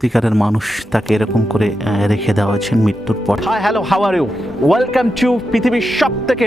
সত্যিকারের মানুষ তাকে এরকম করে রেখে দেওয়া হয়েছে মৃত্যুর পর। Hi hello how are you welcome to পৃথিবীর সব থেকে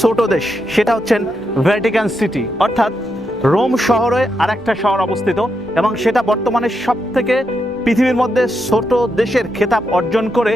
ছোট দেশ। সেটা হচ্ছেন ভ্যাটিকান সিটি অর্থাৎ রোম শহরে আরেকটা শহর অবস্থিত এবং সেটা বর্তমানে সব থেকে পৃথিবীর মধ্যে ছোট দেশের খেতাব অর্জন করে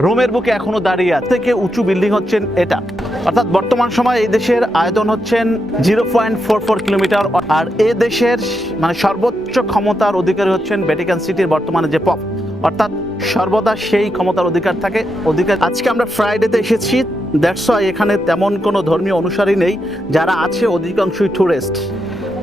রোমের বুকে এখনও দাঁড়িয়ে আছে। থেকে উঁচু বিল্ডিং হচ্ছেন এটা। অর্থাৎ বর্তমান সময় এই দেশের আয়তন হচ্ছেন zero point four four kilometre. আর এ দেশের মানে সর্বোচ্চ ক্ষমতার অধিকারী হচ্ছেন ভ্যাটিকান সিটির বর্তমানে যে পপ। অর্থাৎ সর্বদা সেই ক্ষমতার অধিকার থাকে। অধিকার আজকে আমরা ফ্রাইডেতে এসেছি। দ্যাটস এখানে তেমন কোনো ধর্মীয় অনুসারী নেই। যারা আছে অধিকাংশই টুরিস্ট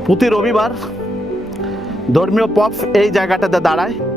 প্রতি রবিবার ধর্মীয় পপ এই জায়গাটাতে দাঁড়ায়।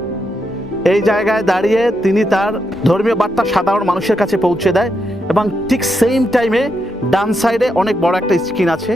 এই জায়গায় দাঁড়িয়ে তিনি তার ধর্মীয় বার্তা সাধারণ মানুষের কাছে পৌঁছে দেয় এবং ঠিক সেম টাইমে ডান সাইডে অনেক বড় একটা স্ক্রিন আছে।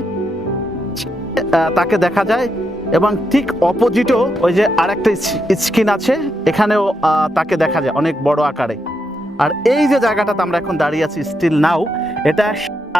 তাকে দেখা যায় এবং ঠিক অপোজিটও ওই যে আরেকটা স্ক্রিন আছে, এখানেও তাকে দেখা যায় অনেক বড় আকারে। আর এই যে জায়গাটাতে আমরা এখন দাঁড়িয়ে আছি স্টিল নাও এটা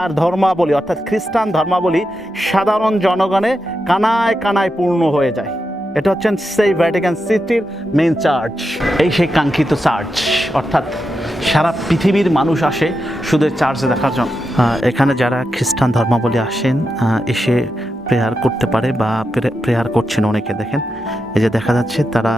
আর ধর্মাবলী, অর্থাৎ খ্রিস্টান ধর্মাবলী সাধারণ জনগণে কানায় কানায় পূর্ণ হয়ে যায়। এটা হচ্ছেন সেই ভ্যাটিকান সিটির মেইন চার্চ এই সেই কাঙ্ক্ষিত চার্চ অর্থাৎ সারা পৃথিবীর মানুষ আসে শুধু চার্চ দেখার জন্য। এখানে যারা খ্রিস্টান ধর্মাবলী আসেন এসে প্রেয়ার করতে পারে বা প্রেয়ার করছেন অনেকে, দেখেন। এই যে দেখা যাচ্ছে তারা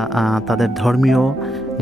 তাদের ধর্মীয়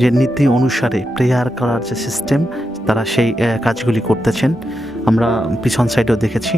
যে নীতি অনুসারে প্রেয়ার করার যে সিস্টেম তারা সেই কাজগুলি করতেছেন। আমরা পিছন সাইডেও দেখেছি।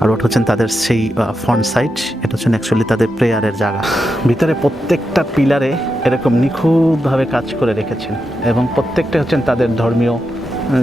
আর ওটা হচ্ছেন তাদের সেই ফ্রন্ট সাইড এটা হচ্ছেন অ্যাকচুয়ালি তাদের প্রেয়ারের জায়গা। ভিতরে প্রত্যেকটা পিলারে এরকম নিখুঁতভাবে কাজ করে রেখেছেন এবং প্রত্যেকটা হচ্ছেন তাদের ধর্মীয়,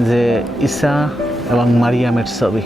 যে ঈসা এবং মারিয়ামের ছবি।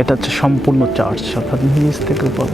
এটা হচ্ছে সম্পূর্ণ চার্চ অর্থাৎ নিজ থেকে উপর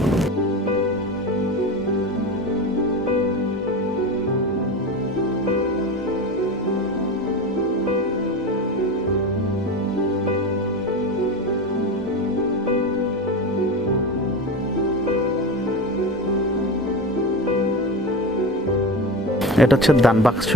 এটা হচ্ছে দান বাক্স।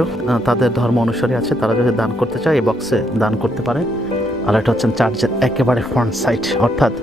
তাদের ধর্ম অনুসারী আছে, তারা যদি দান করতে চায়, এই বক্সে দান করতে পারে। আর এটা হচ্ছে চার্চের একেবারে ফ্রন্ট সাইড অর্থাৎ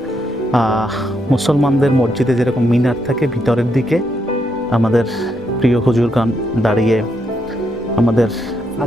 মুসলমানদের মসজিদে যেরকম মিনার থাকে ভিতরের দিকে, আমাদের প্রিয় হুজুরগান দাঁড়িয়ে আমাদের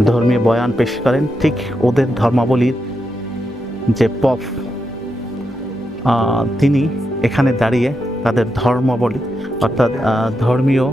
ধর্মীয় বয়ান পেশ করেন, ঠিক ওদের ধর্মাবলীর যে পপ তিনি এখানে দাঁড়িয়ে তাদের ধর্মাবলী, অর্থাৎ ধর্মীয়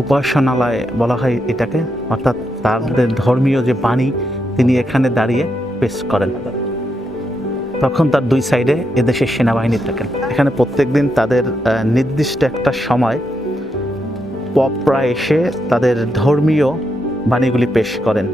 উপাসনালয় বলা হয় এটাকে, অর্থাৎ তাদের ধর্মীয় যে বাণী তিনি এখানে দাঁড়িয়ে পেশ করেন। তখন তার দুই সাইডে এদেশের সেনাবাহিনী থাকেন এখানে প্রত্যেকদিন তাদের নির্দিষ্ট একটা সময় পপরা এসে তাদের ধর্মীয় বাণীগুলি পেশ করেন।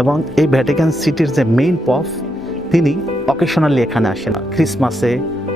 এবং এই ভ্যাটিকান সিটির যে মেইন পপ তিনি অকেশনালি এখানে আসেন। ক্রিসমাসে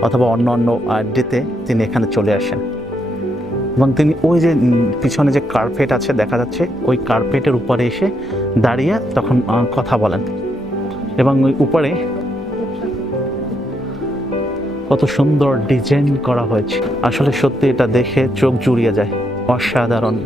অথবা অন্য অন্য ডেতে তিনি এখানে চলে আসেন। এবং তিনি ওই যে পিছনে যে কার্পেট আছে দেখা যাচ্ছে, ওই কার্পেটের উপরে এসে দাঁড়িয়ে তখন কথা বলেন। এবং ওই উপরে কত সুন্দর ডিজাইন করা হয়েছে। আসলে সত্যি এটা দেখে চোখ জুড়িয়ে যায়। অসাধারণ।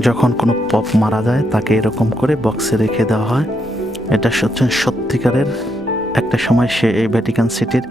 যখন কোনো পপ মারা যায়, তাকে এরকম করে বক্সে রেখে দেওয়া হয়, এটা সত্যি সত্যিকারের একটা সময় সে এই ভ্যাটিকান সিটির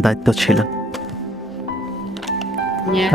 দায়িত্ব ছিলেন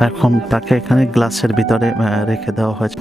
এখন তাকে এখানে গ্লাসের ভিতরে রেখে দেওয়া হয়েছে।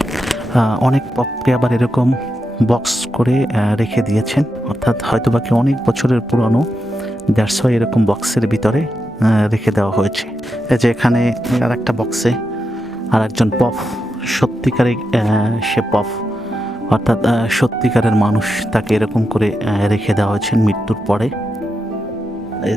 অনেক পপকে আবার এরকম বক্স করে রেখে দিয়েছেন। অর্থাৎ হয়তো বাকি অনেক বছরের পুরনো দেড়শো এরকম বক্সের ভিতরে রেখে দেওয়া হয়েছে। এই যে এখানে আর একটা বক্সে আর একজন পপ সত্যিকারের সে পপ অর্থাৎ সত্যিকারের মানুষ তাকে এরকম করে রেখে দেওয়া হয়েছে মৃত্যুর পরে।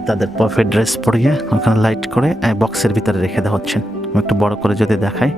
তাদের পফের ড্রেস পরিয়ে ওখানে লাইট করে বক্সের ভিতরে রেখে দেওয়া হচ্ছেন একটু বড় করে যদি দেখাই,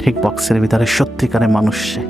ঠিক বক্সের ভিতরে সত্যিকারে মানুষ সে।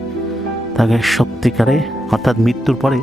তাকে সত্যিকারে, অর্থাৎ মৃত্যুর পরে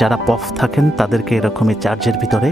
যারা পফ থাকেন, তাদেরকে এরকম এই চার্জের ভিতরে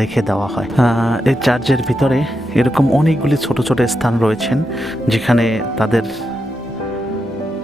রেখে দেওয়া হয়। এই চার্জের ভিতরে এরকম অনেকগুলি ছোট ছোট স্থান রয়েছেন, যেখানে তাদের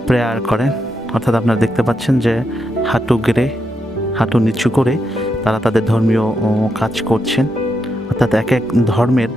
প্রেয়ার করেন। অর্থাৎ আপনারা দেখতে পাচ্ছেন যে হাঁটু গেড়ে, হাঁটু নিচু করে তারা তাদের ধর্মীয় কাজ করছেন। অর্থাৎ এক এক ধর্মের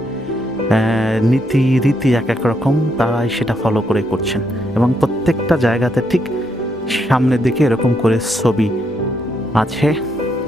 নীতি, রীতি এক এক রকম তারাই সেটা ফলো করে করছেন। এবং প্রত্যেকটা জায়গাতে ঠিক সামনের দিকে এরকম করে ছবি আছে,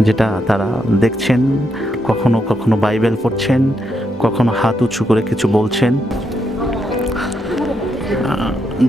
যেটা তারা দেখছেন, কখনো কখনো বাইবেল পড়ছেন, কখনো হাত উঁচু করে কিছু বলছেন।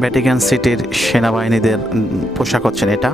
ভ্যাটিকান সিটির সেনাবাহিনীদের পোশাক হচ্ছেন এটা।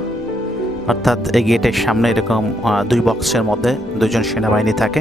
অর্থাৎ এই গেটের সামনে এরকম দুই বক্সের মধ্যে দুজন সেনাবাহিনী থাকে।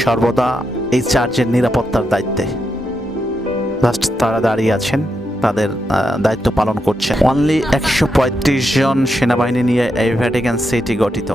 সর্বদা এই চার্জের নিরাপত্তার দায়িত্বে। জাস্ট তারা দাঁড়িয়ে আছেন, তাদের দায়িত্ব পালন করছে। অনলি একশো পঁয়ত্রিশ জন সেনাবাহিনী নিয়ে এই ভ্যাটিকান সিটি গঠিত।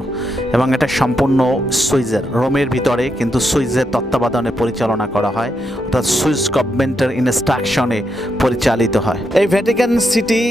এবং এটা সম্পূর্ণ সুইজের, রোমের ভিতরে কিন্তু সুইজের তত্ত্বাবধানে পরিচালনা করা হয়। অর্থাৎ সুইস গভর্নমেন্টের ইনস্ট্রাকশনে পরিচালিত হয়। এই ভ্যাটিকান সিটি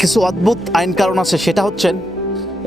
কিছু অদ্ভুত আইন কারণ আছে, সেটা হচ্ছেন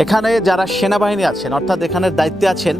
এখানে যারা সেনাবাহিনী আছেন, অর্থাৎ এখানের দায়িত্বে আছেন,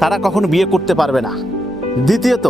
তারা কখনো বিয়ে করতে পারবে না। দ্বিতীয়ত,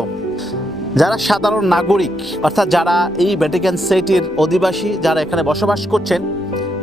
যারা সাধারণ নাগরিক, অর্থাৎ যারা এই ভ্যাটিকান সিটির অধিবাসী, যারা এখানে বসবাস করছেন,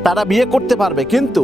তারা বিয়ে করতে পারবে। কিন্তু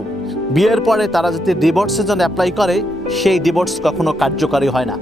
বিয়ের পরে তারা যদি ডিভোর্সের জন্য অ্যাপ্লাই করে, সেই ডিভোর্স কখনো কার্যকারী হয় না।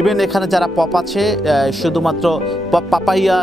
ইভেন এখানে যারা পপ আছে শুধুমাত্র পপ পাপাইয়া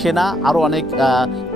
সেনা আরও অনেক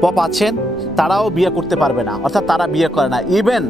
পপ আছেন তারাও বিয়ে করতে পারবে না, অর্থাৎ তারা বিয়ে করে না। ইভেন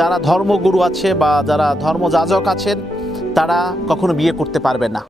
যারা ধর্মগুরু আছে বা যারা ধর্মযাজক আছেন, তারা কখনো বিয়ে করতে পারবে না।